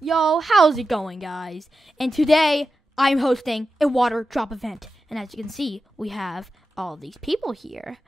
Yo, how's it going, guys? And today I'm hosting a water drop event. And as you can see, we have all these people here.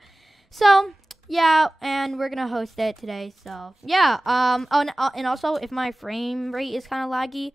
So, yeah, and we're gonna host it today. So, yeah. Um. Oh, and, uh, and also, if my frame rate is kind of laggy,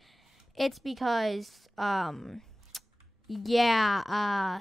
it's because um, yeah. Uh,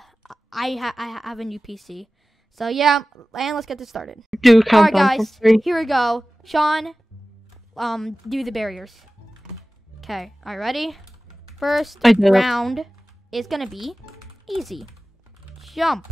I ha- I have a new PC. So yeah, and let's get this started. Do All right, guys. Here we go. Sean, um, do the barriers. Okay. All right, ready? First round is gonna be easy. Jump.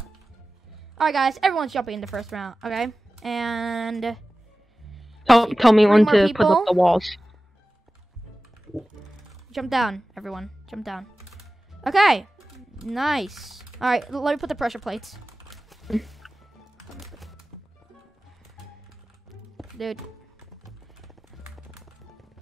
All right, guys. Everyone's jumping in the first round. Okay. And Tell, tell me when to put up the walls. jump down, everyone. Jump down. Okay. Nice. All right. Let me put the pressure plates. Mm. Dude.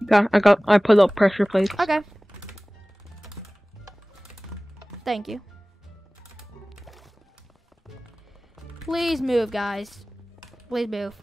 Yeah, I got. I put up pressure plates. Okay. Thank you. Please move, guys. Please move.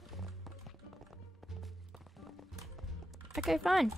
Okay, fine.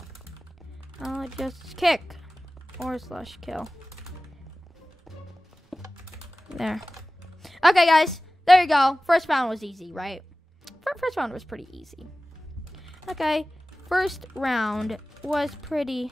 I'll just kick or slash kill. There. Okay, guys. There you go. First round was easy, right? First round was pretty easy. Okay. First round was pretty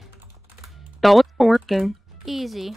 That was working. easy.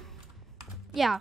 Yeah.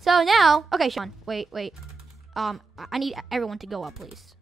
So now, okay, Sean. Wait, wait. Um, I- need everyone to go up, please.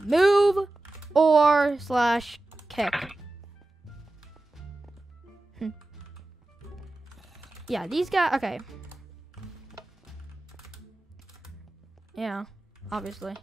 Move or slash kick. Hmm. Yeah, these guys. Okay. Yeah, obviously.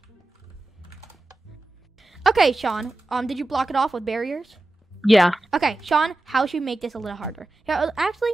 Okay, Sean. Um, did you block it off with barriers? Yeah, Okay, Sean, how should we make this a little harder? Here, uh, actually,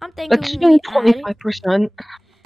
I'm thinking let's we twenty-five percent.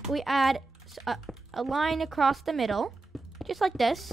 we add a, a line across the middle, just like this.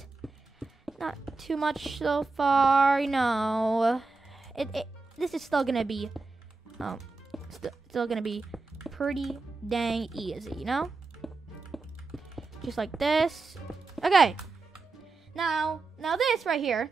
Not too much so far, you know. It, it this is still gonna be, um, st- still gonna be pretty dang easy, you know. Just like this. Okay. Now, now this right here.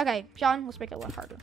Okay, Sean, let's make it a little harder.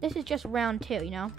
This is just round two, you know.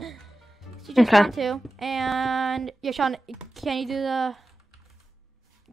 Is just Okay. round two, and yeah, Sean, can you do the?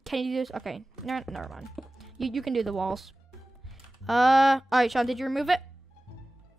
Can you do this? Okay, no, never mind. You you can do the walls. Uh, all right, Sean, did you remove it?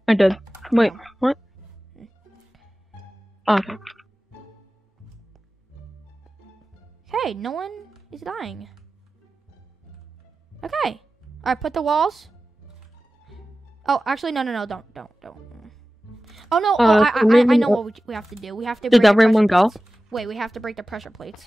I did. Wait, what? Okay. Okay, no one is dying. Okay. All right, put the walls. Oh, actually, no, no, no, don't, don't, don't. Oh no! oh, Uh, I, I, I know what we, we have to do. We have to. Did break the everyone pressure go? plates. Wait, we have to break the pressure plates.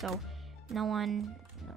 So, no one. No,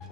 no.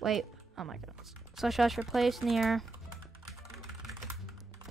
Wait. Oh my goodness. So shush replace near.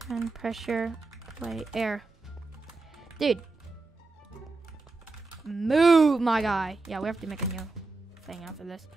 And pressure plate air. Dude. Move, my guy. Yeah, we have to make a new thing after this.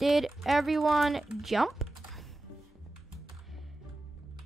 Did everyone jump?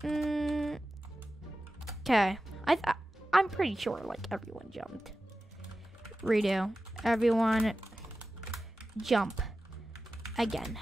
Mm, Okay. I th- I'm pretty sure like everyone jumped. Redo. Everyone jump again.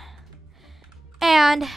And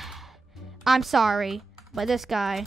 I'm sorry, but this guy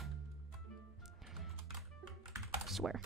I swear.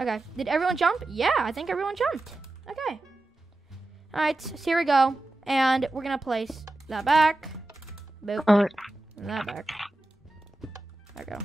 Okay. Did everyone jump? Yeah, I think everyone jumped. Okay. Alright, so here we go. And we're gonna place that back. Boop. Alright. And that back. There we go.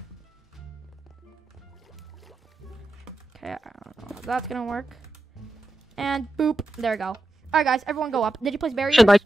Okay, I don't know if that's gonna work. And boop. There we go. Alright guys, everyone go up. Did you place barriers? Should I?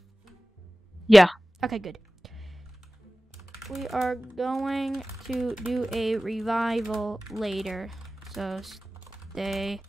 Yeah. Okay, good. We are going to do a revival later. So stay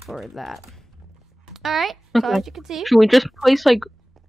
for that. Alright, so Okay. as you can see. Should we just place like?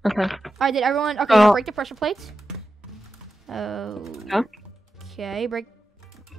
Okay. Alright, did everyone okay Uh, break the pressure plates? Oh Okay, break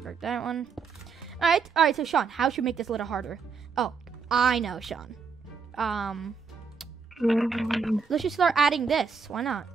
break that one. Alright, alright, so Sean, how should we make this a little harder? Oh, I know, Sean. Um Mm, let's just start adding this. Why not?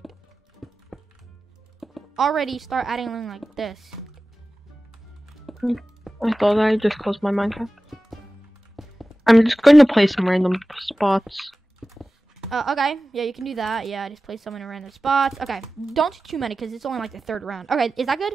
Already start adding like this. I thought I just closed my Minecraft. I'm just going to play some random spots. Uh, okay, yeah, you can do that. Yeah, just play someone in random spots. Okay, don't do too many because it's only like the third round. Okay, is that good?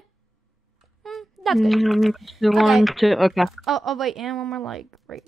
Hmm, that's good. Mm, one, two, okay. Oh, oh wait, and one more like right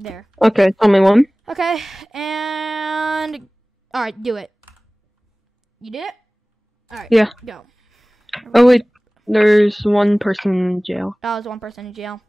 there. Okay, tell me one. Okay, and all right, do it. You did it. All right. Yeah. Go. Oh wait, there's one person in jail. That was one person in jail.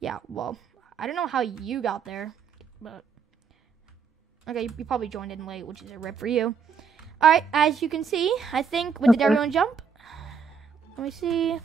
Yeah. Well, I don't know how you got there, but okay, you, you probably joined in late, which is a rip for you. All right, as you can see, I think. Wait, did Okay. everyone jump? Let me see.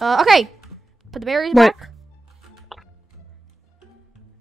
Uh, okay. Put the barriers Wait. back.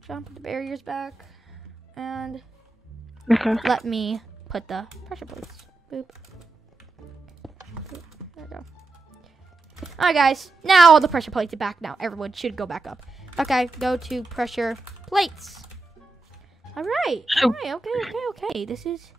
Jump. Put the barriers back, and Okay. let me put the pressure plates. Boop. Boop. There we go. Alright, guys. Now all the pressure plates are back. Now everyone should go back up. Okay, go to pressure plates. Alright. Alright, okay, okay, okay. This is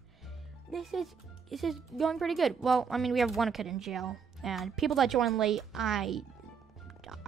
this is this is going pretty good. Well, I mean we have one kid in jail. And people that join late, I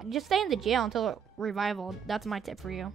just stay in the jail until revival. That's my tip for you.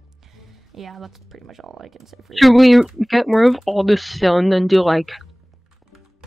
Yeah, that's pretty much all I can say for you. Should we get rid of all the stone and do like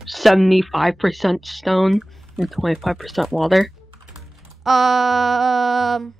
75% stone and 25% water? Um.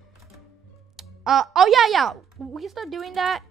Uh. Oh yeah, yeah. We can start doing that.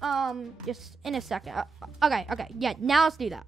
Um. Just in a second. Uh, okay. Okay. Yeah. Now let's do that.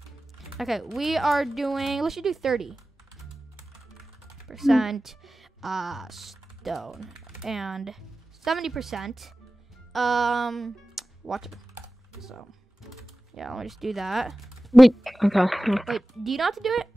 Okay. We are doing. Let's just do thirty percent. Uh. Stone and seventy percent. Um. Water. So. Yeah. Me just do that. Wait. Okay. Wait. Do you know how to do it?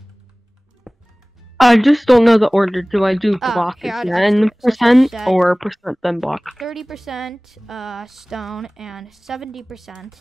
I just don't know the order. Do I do Oh, block here, I'll- I'll again do it. So percent or percent then block? 30% uh, stone and 70%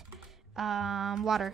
um, water.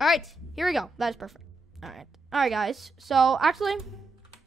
All right, here we go. That is perfect. All right. All right, guys. So actually,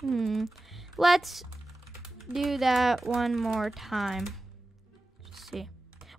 hmm, let's do that one more time. Let's see.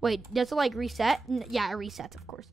Wait, does it like reset? Yeah, it resets, of course.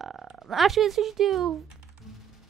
Uh, actually, let's just do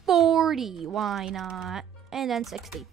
40. Why not? And then 60.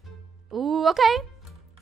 Ooh, okay.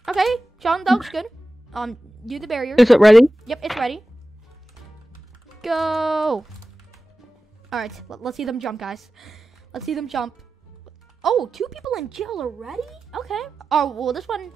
Okay, John, that looks good. Um, do the barrier. Is it ready? Yep, it's ready. Go. All right, let, us see them jump, guys. Let's see them jump. Oh, two people in jail already? Okay. Oh, well, this one.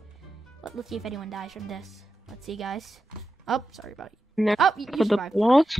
Let, us see if anyone dies from this. Let's see, guys. Oh, sorry about it. Next Oh, you, you survived.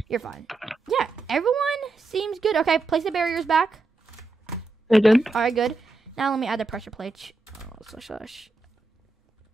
You're fine. Yeah, everyone seems good. Okay, place the barriers back. I did. All right, good. Now let me add the pressure plates. Oh, slash, slash.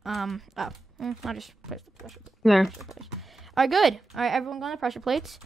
Um, oh, mm, I'll just place the pressure plate. There. pressure plates. All right, good. All right, everyone go on the pressure plates.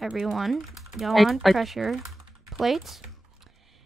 Everyone go I- on I- pressure plates.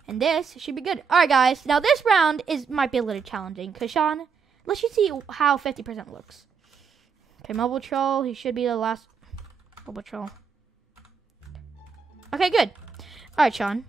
And this should be good. All right, guys. Now this round is might be a little challenging because Sean, let's just see how 50% looks. Okay, mobile troll. He should be the last mobile troll. Okay, good. All right, Sean.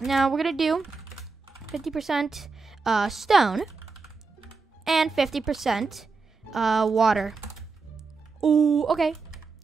Now we're gonna do 50% uh, stone and 50% uh, water. Ooh, okay.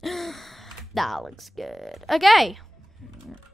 that looks good. Okay.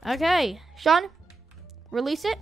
Okay. Sean, release it.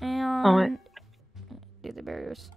And do the barriers.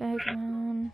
Okay, come on.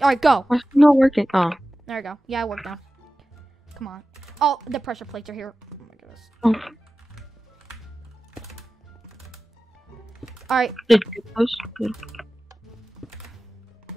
All right, go. Why is it not working? Oh. There we go. Yeah, I worked now. Come on. Oh, the pressure plates are here. Oh my goodness. Oh. All right. Did you get those? Yeah.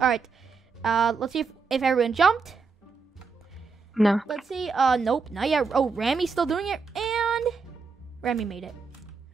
All right. Uh, let's see if, if everyone jumped. No. Let's see. Uh, nope, not yet. Oh, Rami's still doing it, and Rami made it.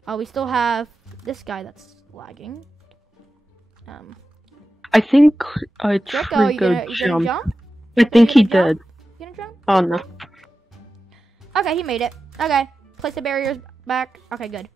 Oh, we still have this guy that's lagging. Um, I think uh, Draco, you gonna, you gonna jump? I think he did. You gonna jump? Oh no. Okay, he made it. Okay, place the barriers back. Okay, good.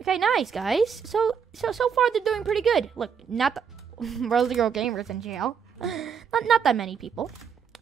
Okay, nice guys. So so so far they're doing pretty good. Look, not the Rose Girl Gamers in jail. Not not that many people.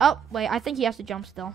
Oh wait, I think he has to jump still.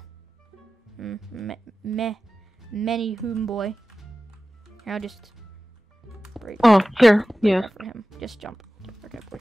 Mm, meh, meh, many whom boy. Here, I'll just break Oh, here. Yeah. for him. Just jump. Okay, boy.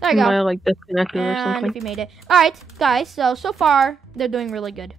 There you go. I like disconnected or And something? if you made it. Alright, guys, so so far they're doing really good.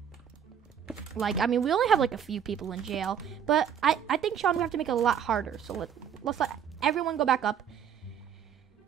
Like, I mean, we only have like a few people in jail, but I, I think Sean we have to make it a lot harder. So let let's let everyone go back up.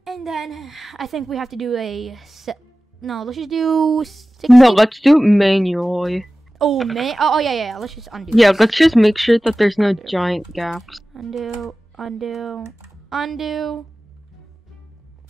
And then I think we have to do a se- no. Let's just do. No, let's do it manually. Oh man. Oh, oh yeah, yeah. yeah. Let's just undo. Yeah, this. let's just make sure that there's no giant gaps. undo, undo, undo.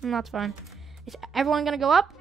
Mm, That's fine. Is everyone gonna go up?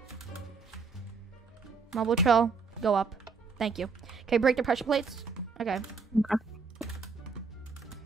Mobile trail, go up. Thank you. Okay, break the pressure plates. Okay. Okay.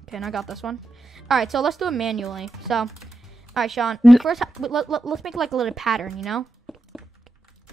Okay, and I got this one. All right, so let's do it manually. So, all right, Sean. N- First, let, let, let's make like a little pattern, you know?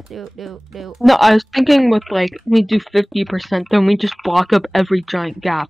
Do do do. No, I was thinking with like we do fifty percent, then we just block up every giant gap.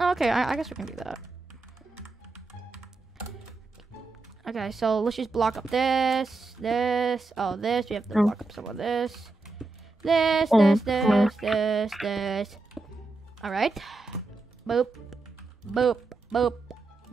Oh, okay, I, I guess we can do that. Okay, so let's just block up this, this, oh, this. We have to Oh. block up some of this. This, Oh, this, this, this, this. All right. Boop, boop, boop,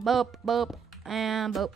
boop, boop, and boop.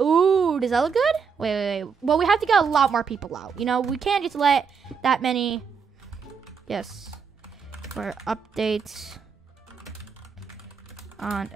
Ooh, does that look good? Wait, wait, wait. Well, we have to get a lot more people out. You know, we can't just let that many. Yes. For updates on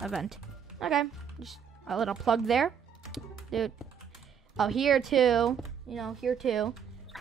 event. Okay, just a little plug there, dude. Oh, here too. You know, here too.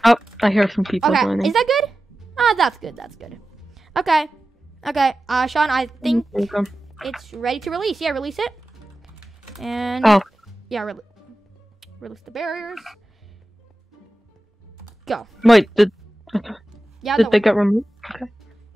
Oh, I hear some people Okay, is that good? Ah, that's good. That's good. Okay, okay. Uh, Sean, I think it's ready to release. Yeah, release it. And Oh. yeah, re- release the barriers. Go. Wait, did Yeah, did they get removed?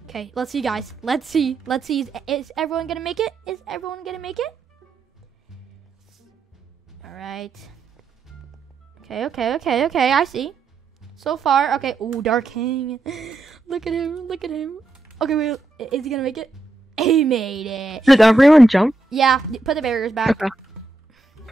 Okay, let's see, guys. Let's see. Let's see. Is, is everyone gonna make it? Is everyone gonna make it? All right. Okay, okay, okay, okay. I see. So far, okay. Ooh, Dark King. look at him. Look at him. Okay, wait. Is he gonna make it? He made it. Did everyone jump? Yeah. Put the barriers back. Okay.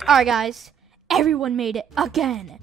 All right, guys. Everyone made it again.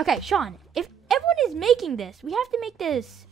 Okay, Sean. If everyone is making this, we have to make this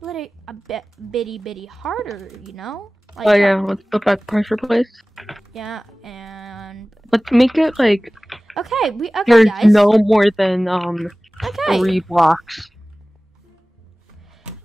a little a bit bitty bitty harder. You know? Like, Oh yeah, let's put back pressure place. Yeah, and Let's make it like okay, we okay, there's guys. no more than um okay. three blocks.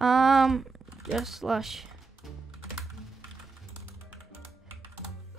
Um, just slash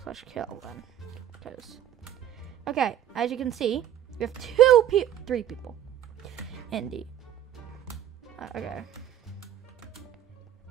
slash kill then, because okay, as you can see, we have two pe three people. Indy. Uh, okay.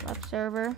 Left server.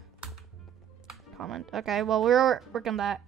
Comment. Okay, well we're working that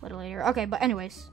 a little later. Okay, but anyways.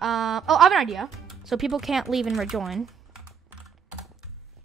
Um. Oh, I have an idea. So people can't leave and rejoin.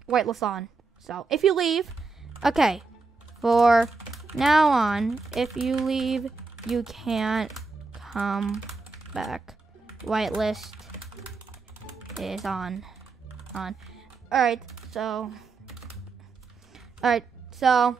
Whitelist on. So if you leave, okay. For now on, if you leave, you can't come back. Whitelist is on. On. Alright, so. Alright, so.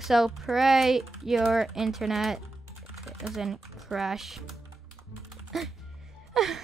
So pray your internet doesn't crash.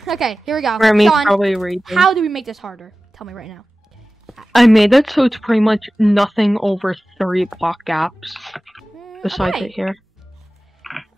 Okay, here we go. Or me probably reading. how do we make this harder? Tell me right now. I made it so it's pretty much nothing over three block gaps Mm, besides okay. it here.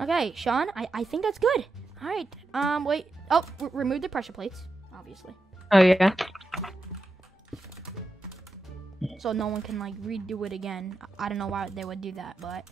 Okay, Sean, I, I think that's good. All right. Um, wait. Oh, remove the pressure plates, obviously, Oh yeah. so no one can like redo it again. I, I don't know why they would do that, but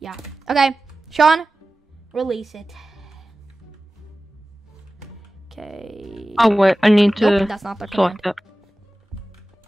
yeah. Okay, Sean, release it. Okay. Oh wait, I need to nope, that's not the command.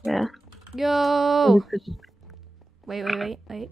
Yeah. Go. Wait, wait, wait, wait.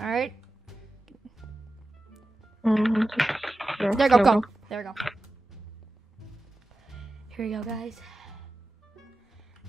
All right. Um, There we go. Go. There we go. Here we go, guys.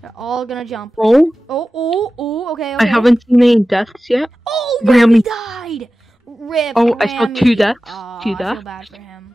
They're all gonna jump. Oh, Oh, oh, oh. Okay, okay. I haven't seen any deaths yet. Oh, Rami died. Rip. Oh, I saw two deaths. Oh, Two I feel bad for him.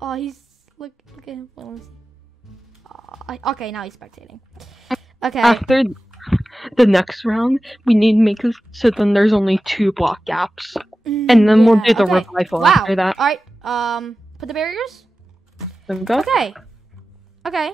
Oh, he's look. Look at him. Let me see. I, okay, now he's spectating. Okay. After the next round, we need to make it so then there's only two block gaps, Mm, and then we'll do the okay. revival Wow. after that. All right. Um, put the barriers. There we go. Okay. Okay.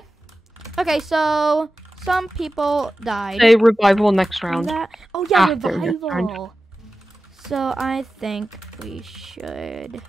Okay. So some people died. Say revival next round. that. Oh yeah, After revival. So I think we should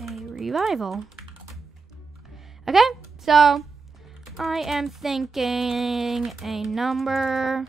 a revival. Okay, so I am thinking a number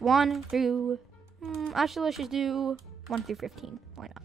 one through. Mm, actually, let's just do one through fifteen. Why not?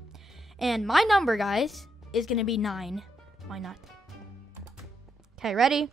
And my number, guys, is gonna be nine. Why not? Okay, ready?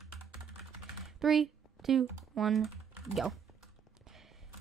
Three, two, one, go.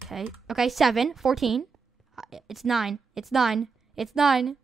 Okay, okay, seven, 14. It's nine. It's nine. It's nine.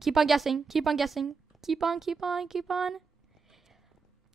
Keep on guessing. Keep on guessing. Keep on, keep on, keep on.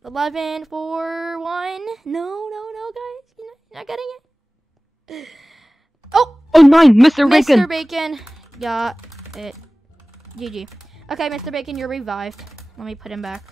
11, 4, 1. No, no, no, guys. You're not, you're not getting it. Oh, Oh nine, Mr. Bacon. Mr. Bacon got it. GG. Okay, Mr. Bacon, you're revived. Let me put him back.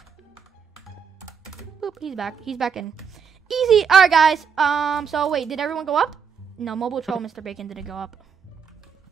Boop, he's back. He's back in. Easy. All right, guys. Um, so wait, did everyone go up? No, Mobile Troll Mr. Bacon didn't go up.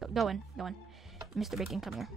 Go, go in, go in. Mr. Bacon, come here.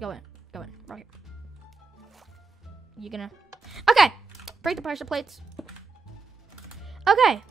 Go in, go in, right here. You gonna? Okay. Break the pressure plates. Okay.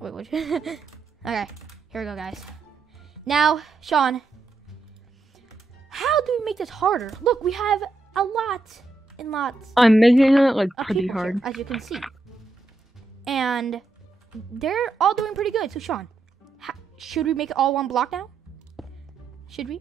Wait, what? okay, here we go, guys. Now, Sean, how do we make this harder? Look, we have a lot and lots I'm making it like pretty people here, hard. as you can see, and they're all doing pretty good. So, Sean, ha- should we make it all one block now? Should we? You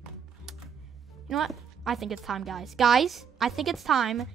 know what? I think it's time, guys. Guys, I think it's time.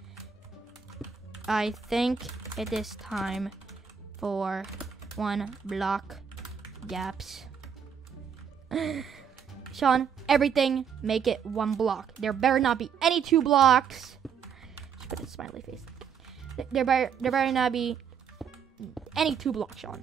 I think it is time for one block gaps. Sean, everything make it one block. There better not be any two blocks. Just put a smiley face. There better there better not be any two blocks, Sean.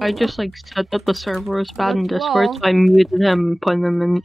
I just like said that the server was bad in Discord, well- so I muted him and put him in,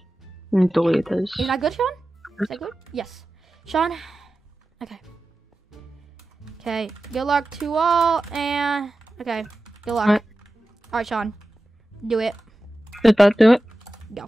in deleted. Is that good, Sean? Is that good? Yes. Sean? Okay. Okay. Good luck to all and okay. Good luck. Alright. Alright, Sean. Do it. Did that do it? Go.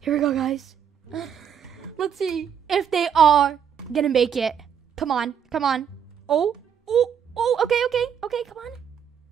Here we go, guys. Let's see if they are gonna make it. Come on, come on. Oh, oh, oh. Okay, okay, okay. Come on.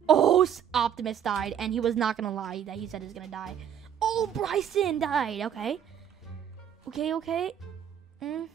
Oh, Optimus died, and he was not gonna lie that he said he was gonna die. Oh, Bryson died. Okay. Okay, okay. Mm.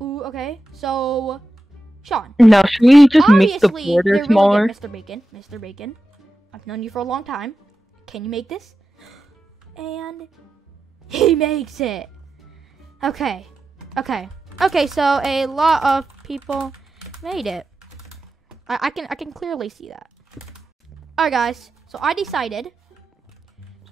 Ooh, okay. So, Sean. Now, should we just make the border they're smaller? Mr. Bacon. Mr. Bacon, I've known you for a long time. Can you make this? And he makes it. Okay, okay, okay. So a lot of people made it. I, I can I can clearly see that. All right, guys. So I decided.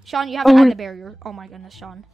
Sean, you haven't Oh, had the barrier. Oh my goodness, Sean.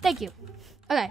Thank you. Okay.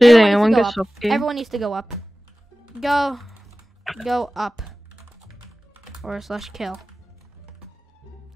Did Everyone needs to anyone go get up. Everyone needs to go up. Go. Go up. Or slash kill.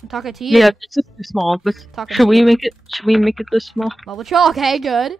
I'm talking to you. Yeah, this is too small. This, should we you. make it? Should we make it this small? Mobile troll. Okay, good.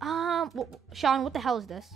Um, w- w- Sean, what the hell is this?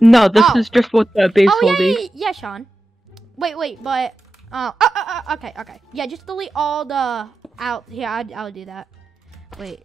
No, this Oh. is just what the base oh will yeah, be. yeah, yeah, yeah, Sean. Wait, wait, but uh, oh, oh, oh, okay, okay, yeah, just delete all the out. Yeah, I'll, I'll do that. Wait.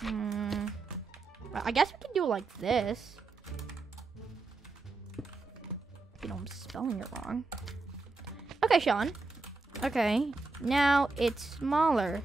Hmm. I guess we can do it like this. You know, I'm spelling it wrong. Okay, Sean. Okay, now it's smaller.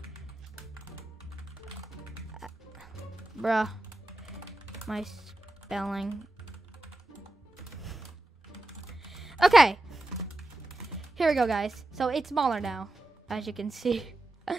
Bruh, my spelling Okay. Here we go, guys. So it's smaller now, as you can see.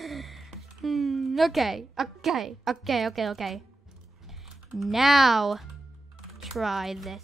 Okay, okay, okay, okay, okay. Now, try this.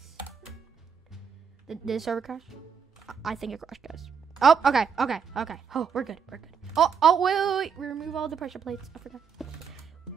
Did, did the server crash? I- think it crashed, guys. Oh, okay, okay, okay. Oh, we're good, we're good. Oh, oh, wait, wait, wait. Remove all the pressure plates. I forgot.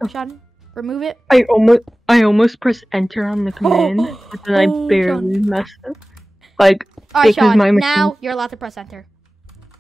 Oh. Sean, remove it. I almost, I almost pressed enter on the command, but then Oh, I barely messed up. Like, All right, Because Sean. my machine- Now you're allowed to press enter.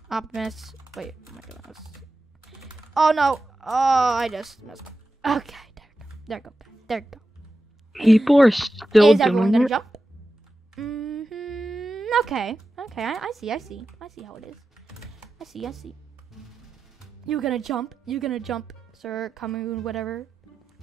Optimus. Wait. Oh my goodness. Oh no. Oh, I just messed. up. Okay. There go. There go. There you people are still go. Is everyone gonna it. jump? Mm-hmm. Okay. Okay. I, I see. I see. I see how it is. I see. I see. You gonna jump? You gonna jump, sir? Camoon, whatever.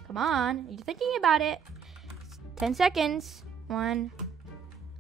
Come on. You're thinking about it. Ten seconds. One.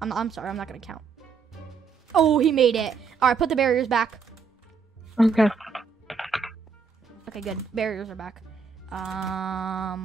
I'm. I'm sorry. I'm not gonna count. Oh, he made it. All right. Put the barriers back. Okay. Okay, good. Barriers are back. Um.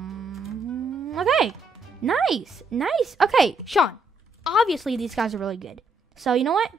Okay. Nice. Nice. Okay, Sean. Obviously, these guys are really good. So you know what?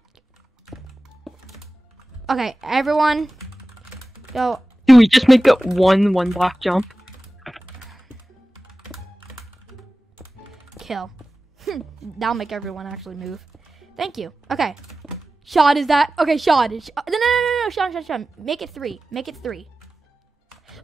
Okay, everyone, go. Do we just make it one one block jump? Kill. That'll make everyone actually move. Thank you. Okay. Sean, is that okay? Sean, is, uh, no, no, no, no, no, Sean, Sean, Sean. Make it three. Make it three.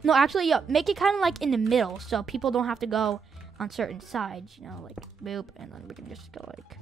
No, actually, yo, make it kind of like in the middle, so people don't have to go on certain sides. You know, like boop, and then we can just go like.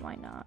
Why not?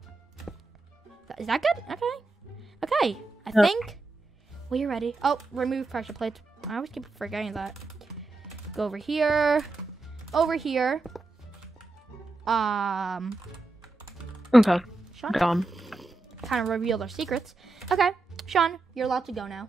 Is that good? Okay. Okay. I Yeah. think we're ready. Oh, remove pressure plates. I always keep forgetting that. Go over here. Over here. Um, Okay, Sean done. kind of revealed our secrets. Okay, Sean, you're allowed to go now.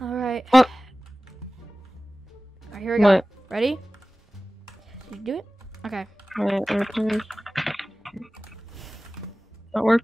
All right. What? All right, here we go. What? Ready? Did you do it? Okay. Alright, airplanes. That work?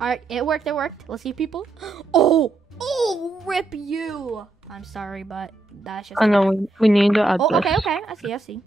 All right, it worked. It worked. Let's see, people. Oh, oh, rip you. I'm sorry, but that's just. I know we, we need to add Oh, this. okay, okay. I see. I see.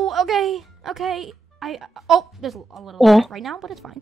Oh, okay, okay. I oh, there's a little Oh. right now, but it's fine.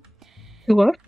What?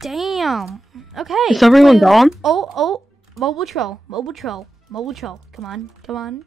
Damn. Okay. Is everyone wait, gone? Oh, oh, mobile troll, mobile troll, mobile troll. Come on, come on.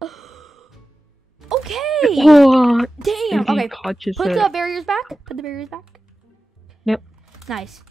Okay. Oh, Damn. Okay. Put it. the barriers back. Put the barriers back. Yep. Nice.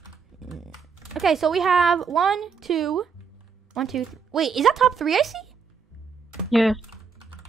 Okay, so we have one, two, one, two. Wait, is that top three? I see. Yeah.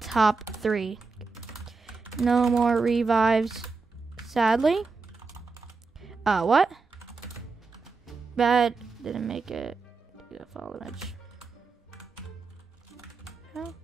Top three. No more revives, sadly. Uh, what? Bad. Didn't make it. Yeah, Fall damage. Oh.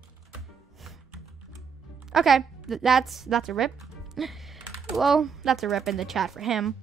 Okay, th- that's that's a rip. well, that's a rip in the chat for him.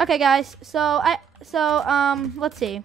Okay, guys. So I so um let's see.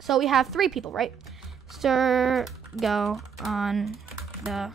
So we have three people, right? Sir, go on the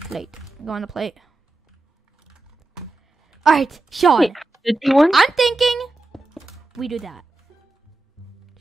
plate. Go on the plate. All right, Sean. Wait. I'm thinking we do that.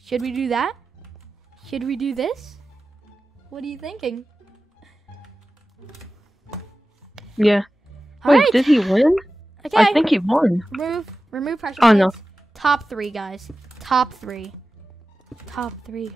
Should we do that? Should we do this? What are you thinking? Yeah. All Wait, right. did he win? Okay. I think he won. remove remove pressure. Oh, no. Top three, guys. Top three. Top three.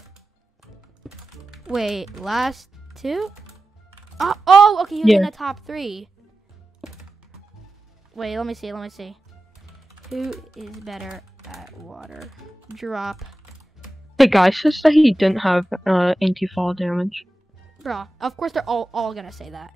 Wait, last two? Oh, oh okay, he was in the top three. Wait, let me see, let me see. Who is better at water? Drop. The guy says that he didn't have uh, anti-fall damage. Bruh, of course they're all, all gonna say that.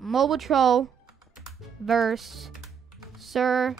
Mobile Troll verse Sir.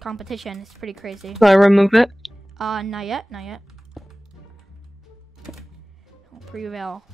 Competition is pretty crazy. So I remove it. Uh, not yet, not yet. Prevail.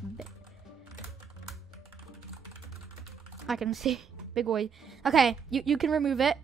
I can see. Big boy. Okay, you, you can remove it.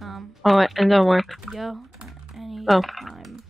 Um, Oh, it don't work. go at any Oh. time.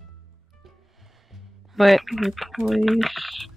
But replace.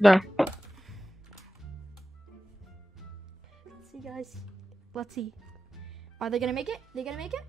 There. Let's see, guys. Let's see. Are they gonna make it? They gonna make it?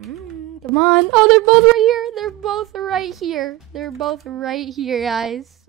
Mm, come on! Oh, they're both right here. They're both right here. They're both right here, guys.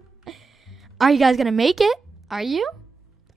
Are you guys gonna make it? Are you?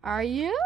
Are you?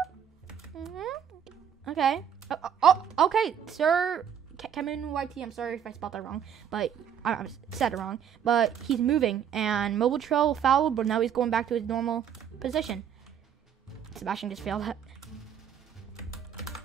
hmm Okay. Oh, oh, oh, okay, sir. Kevin YT. I'm sorry if I spelled that wrong, but I, I said it wrong. But he's moving, and Mobile Troll fouled, but now he's going back to his normal position. Sebastian just failed that.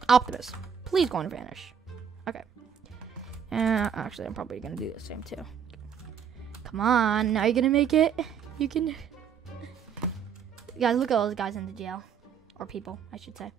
Optimus, please go and vanish. Okay. Uh, actually, I'm probably gonna do the same too. Come on, now you're gonna make it. You can. Guys, look at all those guys in the jail, or people, I should say.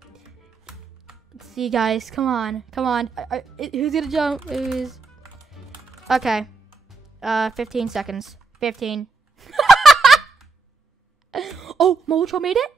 Let's see, guys. Come on, come on. I, I, who's gonna jump? Who's? Okay. Uh, 15 seconds. 15. oh, Mobile Troll made it.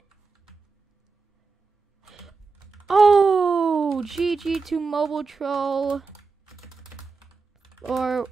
Oh, GG to Mobile Troll. Or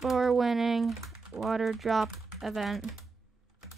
for winning water drop event.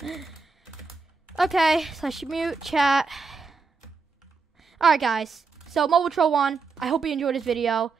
Okay, so I should mute chat. All right, guys. So Mobile Troll won. I hope you enjoyed this video.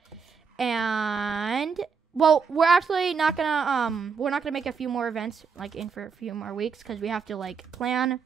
And well, we're actually not gonna um we're not gonna make a few more events like in for a few more weeks because we have to like plan.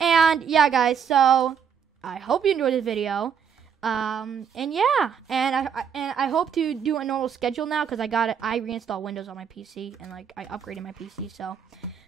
And yeah, guys. So I hope you enjoyed this video. Um and yeah, and I, I and I hope to do a normal schedule now because I got it. I reinstalled Windows on my PC and like I upgraded my PC. So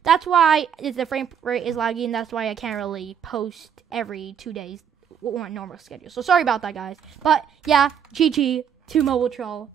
that's why the frame rate is lagging. That's why I can't really post every two days on normal schedule. So sorry about that, guys. But yeah, GG to Mobile Troll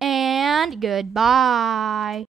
and goodbye.